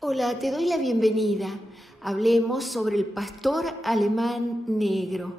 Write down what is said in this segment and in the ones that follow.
Hola, te doy la bienvenida. Hablemos sobre el pastor alemán negro.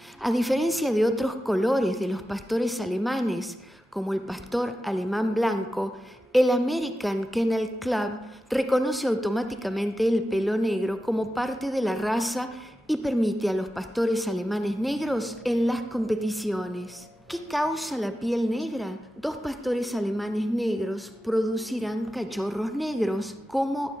A diferencia de otros colores de los pastores alemanes, como el pastor alemán blanco, el American Kennel Club reconoce automáticamente el pelo negro como parte de la raza y permite a los pastores alemanes negros en las competiciones. ¿Qué causa la piel negra? Dos pastores alemanes negros producirán cachorros negros como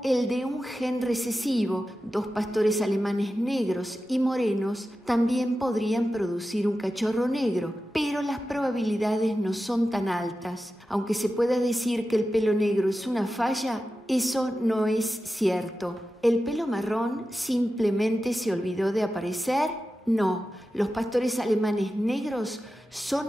el de un gen recesivo. Dos pastores alemanes negros y morenos también podrían producir un cachorro negro, pero las probabilidades no son tan altas. Aunque se pueda decir que el pelo negro es una falla, eso no es cierto. ¿El pelo marrón simplemente se olvidó de aparecer? No, los pastores alemanes negros son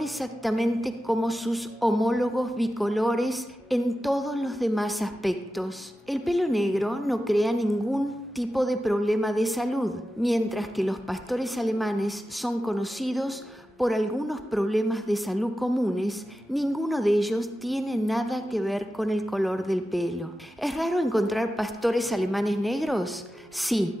exactamente como sus homólogos bicolores en todos los demás aspectos. El pelo negro no crea ningún tipo de problema de salud, mientras que los pastores alemanes son conocidos por algunos problemas de salud comunes, ninguno de ellos tiene nada que ver con el color del pelo. ¿Es raro encontrar pastores alemanes negros? Sí,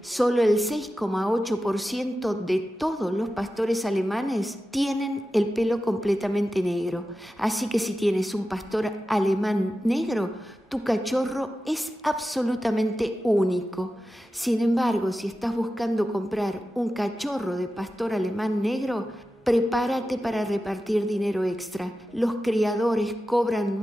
solo el 6,8% de todos los pastores alemanes tienen el pelo completamente negro. Así que si tienes un pastor alemán negro, tu cachorro es absolutamente único. Sin embargo, si estás buscando comprar un cachorro de pastor alemán negro, Prepárate para repartir dinero extra. Los criadores cobran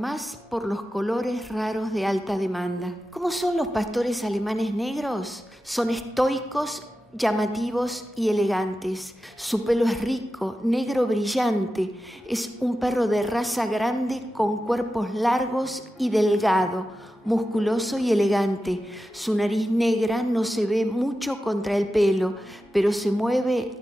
más por los colores raros de alta demanda. ¿Cómo son los pastores alemanes negros? Son estoicos, llamativos y elegantes. Su pelo es rico, negro brillante. Es un perro de raza grande con cuerpos largos y delgado musculoso y elegante. Su nariz negra no se ve mucho contra el pelo, pero se mueve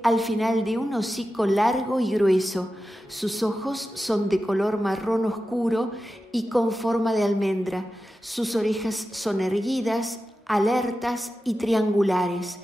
al final de un hocico largo y grueso. Sus ojos son de color marrón oscuro y con forma de almendra. Sus orejas son erguidas, alertas y triangulares.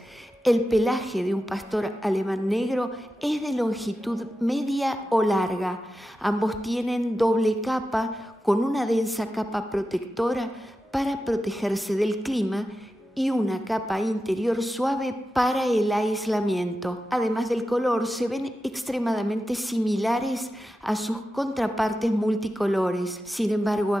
El pelaje de un pastor alemán negro es de longitud media o larga. Ambos tienen doble capa con una densa capa protectora para protegerse del clima y una capa interior suave para el aislamiento. Además del color, se ven extremadamente similares a sus contrapartes multicolores. Sin embargo, a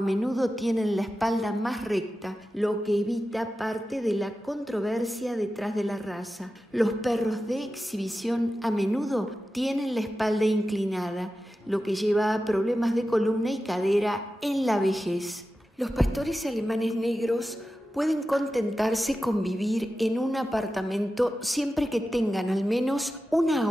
menudo tienen la espalda más recta, lo que evita parte de la controversia detrás de la raza. Los perros de exhibición a menudo tienen la espalda inclinada lo que lleva a problemas de columna y cadera en la vejez. Los pastores alemanes negros pueden contentarse con vivir en un apartamento siempre que tengan al menos una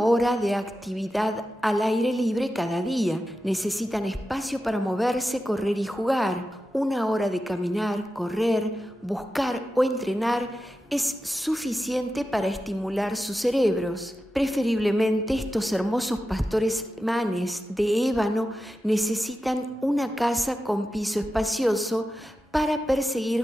hora de actividad al aire libre cada día. Necesitan espacio para moverse, correr y jugar. Una hora de caminar, correr, buscar o entrenar es suficiente para estimular sus cerebros. Preferiblemente estos hermosos pastores manes de ébano necesitan una casa con piso espacioso para perseguir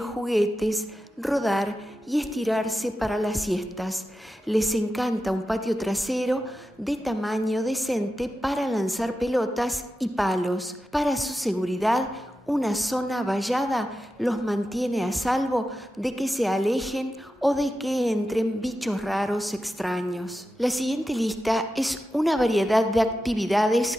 juguetes, rodar y estirarse para las siestas. Les encanta un patio trasero de tamaño decente para lanzar pelotas y palos. Para su seguridad, una zona vallada los mantiene a salvo de que se alejen o de que entren bichos raros extraños. La siguiente lista es una variedad de actividades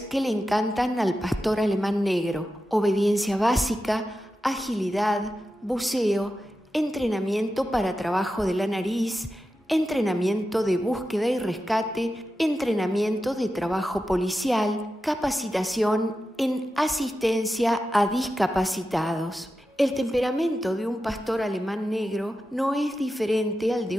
que le encantan al pastor alemán negro. Obediencia básica, agilidad, buceo, entrenamiento para trabajo de la nariz, entrenamiento de búsqueda y rescate, entrenamiento de trabajo policial, capacitación en asistencia a discapacitados. El temperamento de un pastor alemán negro no es diferente al de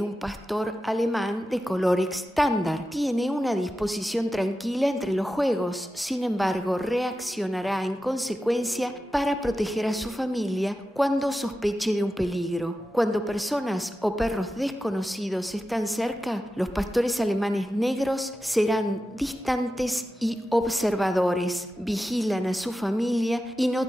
un pastor alemán de color estándar. Tiene una disposición tranquila entre los juegos, sin embargo reaccionará en consecuencia para proteger a su familia cuando sospeche de un peligro. Cuando personas o perros desconocidos están cerca, los pastores alemanes negros serán distantes y observadores, vigilan a su familia y no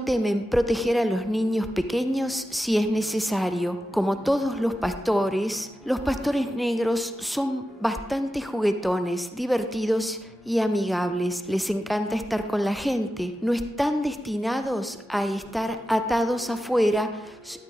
temen proteger a los niños pequeños pequeños si es necesario. Como todos los pastores, los pastores negros son bastante juguetones, divertidos y amigables. Les encanta estar con la gente. No están destinados a estar atados afuera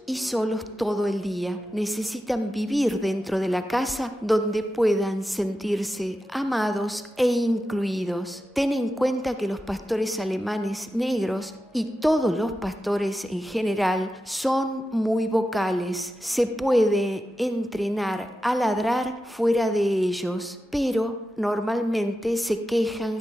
y solos todo el día. Necesitan vivir dentro de la casa donde puedan sentirse amados e incluidos. Ten en cuenta que los pastores alemanes negros y todos los pastores en general son muy vocales. Se puede entrenar a ladrar fuera de ellos, pero normalmente se quejan,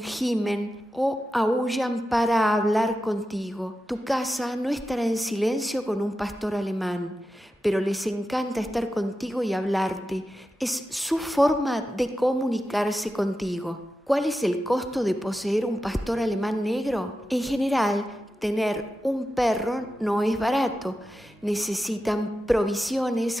gimen o aullan para hablar contigo. Tu casa no estará en silencio con un pastor alemán, pero les encanta estar contigo y hablarte. Es su forma de comunicarse contigo. ¿Cuál es el costo de poseer un pastor alemán negro? En general, tener un perro no es barato. Necesitan provisiones,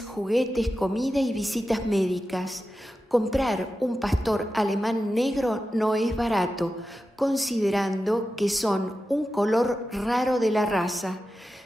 juguetes, comida y visitas médicas. Comprar un pastor alemán negro no es barato, considerando que son un color raro de la raza.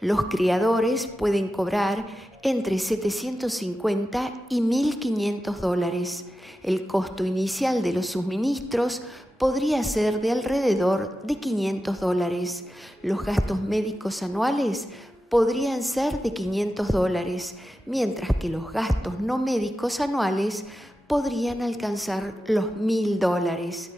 Los criadores pueden cobrar entre 750 y 1.500 dólares. El costo inicial de los suministros podría ser de alrededor de 500 dólares. Los gastos médicos anuales podrían ser de 500 dólares, mientras que los gastos no médicos anuales podrían alcanzar los 1000 dólares.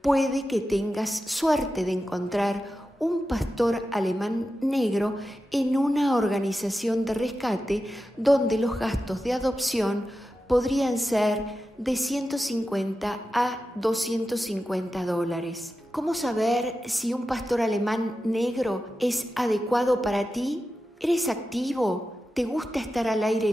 Puede que tengas suerte de encontrar un pastor alemán negro en una organización de rescate donde los gastos de adopción podrían ser de 150 a 250 dólares. ¿Cómo saber si un pastor alemán negro es adecuado para ti? ¿Eres activo? ¿Te gusta estar al aire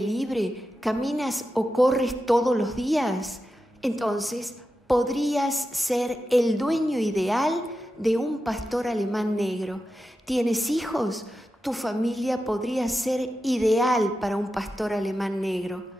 libre? ¿Caminas o corres todos los días? Entonces, podrías ser el dueño ideal de un pastor alemán negro. ¿Tienes hijos? Tu familia podría ser ideal para un pastor alemán negro.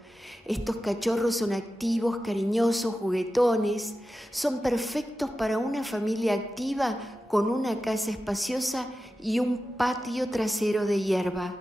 Estos cachorros son activos, cariñosos, juguetones, son perfectos para una familia activa con una casa espaciosa y un patio trasero de hierba.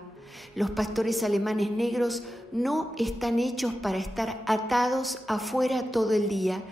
Los pastores alemanes negros no están hechos para estar atados afuera todo el día,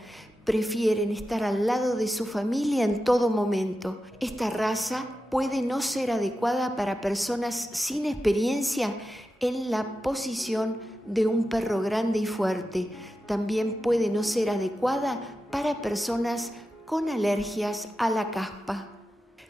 prefieren estar al lado de su familia en todo momento. Esta raza puede no ser adecuada para personas sin experiencia en la posición de un perro grande y fuerte también puede no ser adecuada para personas con alergias a la caspa.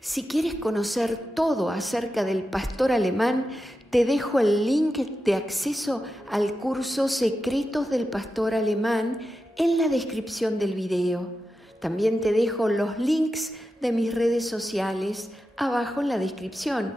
Si quieres conocer todo acerca del pastor alemán, te dejo el link de acceso al curso Secretos del Pastor Alemán en la descripción del video. También te dejo los links de mis redes sociales abajo en la descripción.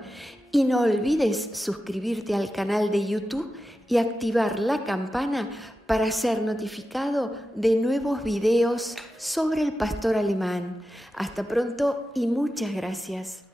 Y no olvides suscribirte al canal de YouTube y activar la campana para ser notificado de nuevos videos sobre el pastor alemán. Hasta pronto y muchas gracias.